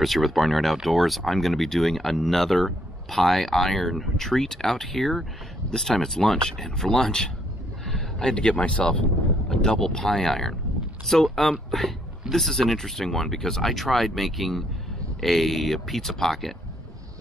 Chris here with Barnyard Outdoors. I'm going to be doing another pie iron treat out here. This time it's lunch, and for lunch, I had to get myself a double pie iron. So, um, this is an interesting one because I tried making a pizza pocket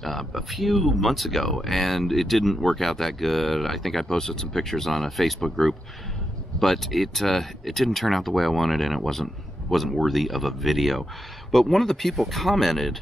uh, a few months ago, and it didn't work out that good. I think I posted some pictures on a Facebook group, but it uh, it didn't turn out the way I wanted, and it wasn't wasn't worthy of a video. But one of the people commented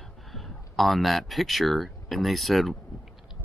on that picture, and they said,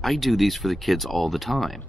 "I do these for the kids all the time."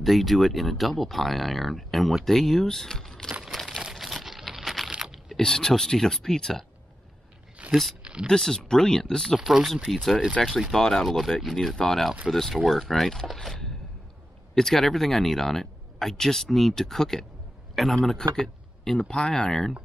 They do it in a double pie iron, and what they use is a Tostitos pizza. This this is brilliant. This is a frozen pizza. It's actually thawed out a little bit. You need it thawed out for this to work, right? It's got everything I need on it. I just need to cook it. And I'm going to cook it in the pie iron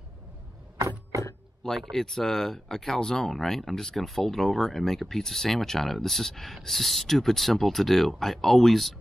like it's a, a calzone, right? I'm just going to fold it over and make a pizza sandwich out of it. This is this is stupid simple to do. I always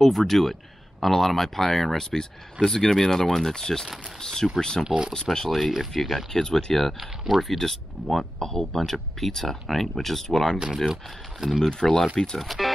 overdo it on a lot of my pie iron recipes. This is going to be another one that's just super simple, especially if you got kids with you, or if you just want a whole bunch of pizza, right? Which is what I'm going to do. In the mood for a lot of pizza.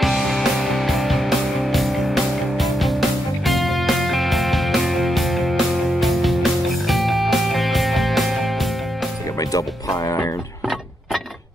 Double pie iron.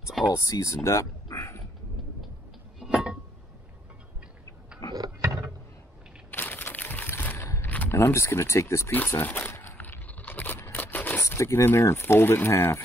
It's all seasoned up. And I'm just to take this pizza, stick it in there and fold it in half.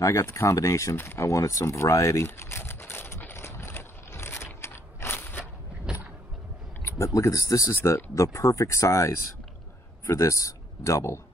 I got the combination. I wanted some variety. But look at this. This is the, the perfect size for this double.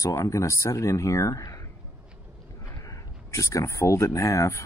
So I'm going to set it in here. Just going to fold it in half.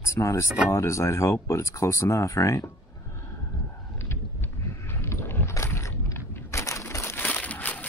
It's not as thawed as I'd hope, but it's close enough, right?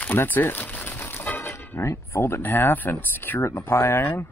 And that's it. All right, fold it in half and secure it in the pie iron.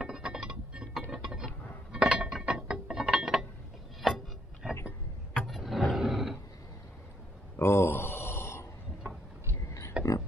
Oh.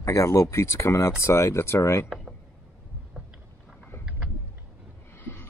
I got a little pizza coming out the side, that's all right.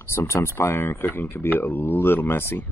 Sometimes pie iron cooking can be a little messy.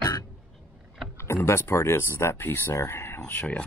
And the best part is, is that piece there. I'll show you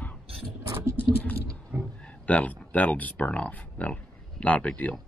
that'll that'll just burn off. That'll not a big deal.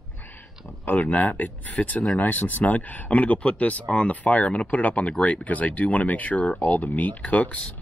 Other than that, it fits in there nice and snug. I'm gonna go put this on the fire. I'm gonna put it up on the grate because I do want to make sure all the meat cooks.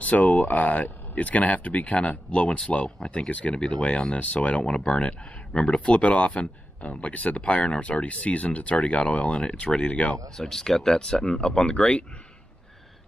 So uh, it's gonna have to be kind of low and slow. I think is gonna be the way on this. So I don't want to burn it. Remember to flip it often. Um, like I said, the pie iron is already seasoned. It's already got oil in it. It's ready to go. So I just got that setting up on the grate.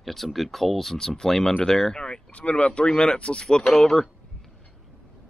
Got some good coals and some flame under there. All right, it's been about three minutes. Let's flip it over.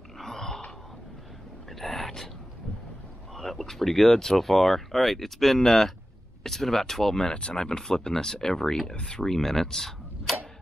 Look at that. Oh, that looks pretty good so far. All right, it's been uh, it's been about 12 minutes, and I've been flipping this every three minutes.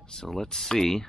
So let's see.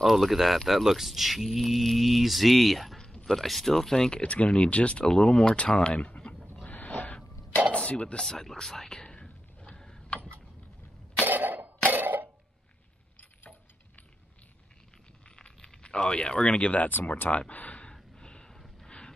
Oh, look at that. That looks cheesy, but I still think it's going to need just a little more time. Let's see what this side looks like. Oh yeah, we're gonna give that some more time.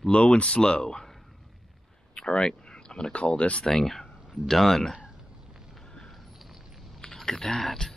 Low and slow. All right, I'm gonna call this thing done. Look at that.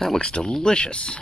That looks delicious.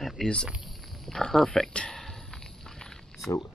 That is perfect. So,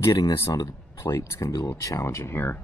getting this onto the plate is gonna be a little challenging here.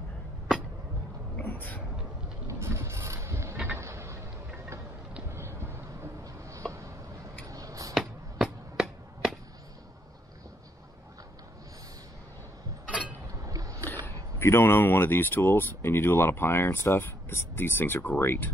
If you don't own one of these tools and you do a lot of pie iron stuff, this, these things are great.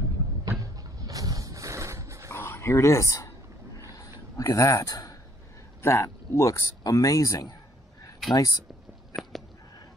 Here it is. Look at that. That looks amazing. Nice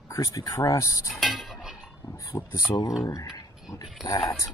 crispy crust. I'll flip this over. Look at that.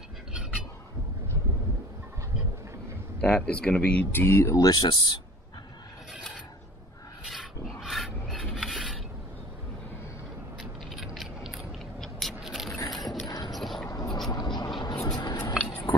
That is going to be delicious.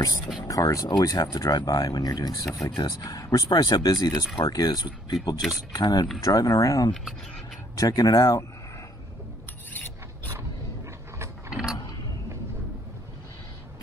Course, cars always have to drive by when you're doing stuff like this. We're surprised how busy this park is with people just kind of driving around, checking it out.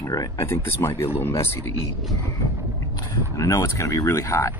All right, I think this might be a little messy to eat. And I know it's gonna be really hot.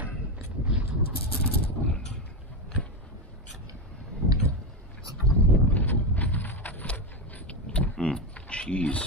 Mmm, cheese.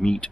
Meat.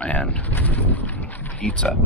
And pizza.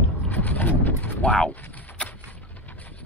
Wow.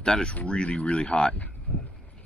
That is really, really hot.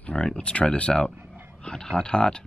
All right, let's try this out. Hot, hot, hot.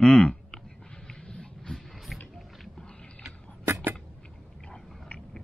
Mmm.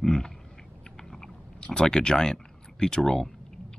Mmm. It's like a giant pizza roll,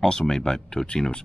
also made by Totino's.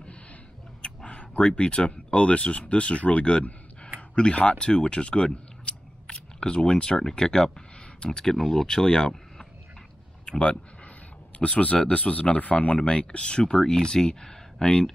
Great pizza. Oh, this is this is really good. Really hot too, which is good because the wind's starting to kick up. It's getting a little chilly out, but this was a, this was another fun one to make. Super easy. I mean,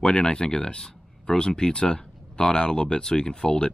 why didn't I think of this? Frozen pizza, thawed out a little bit so you can fold it,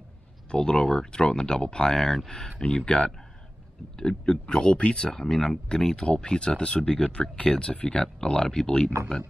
fold it over, throw it in the double pie iron, and you've got a whole pizza. I mean, I'm gonna eat the whole pizza. This would be good for kids if you got a lot of people eating, but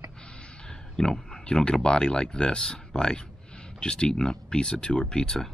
you know, you don't get a body like this by just eating a piece of two or pizza.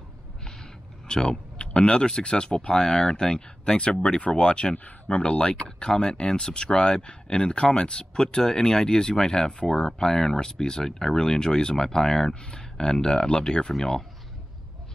So another successful pie iron thing. Thanks everybody for watching. Remember to like, comment, and subscribe. And in the comments, put uh, any ideas you might have for pie iron recipes. I, I really enjoy using my pie iron, and uh, I'd love to hear from you all.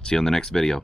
See you on the next video.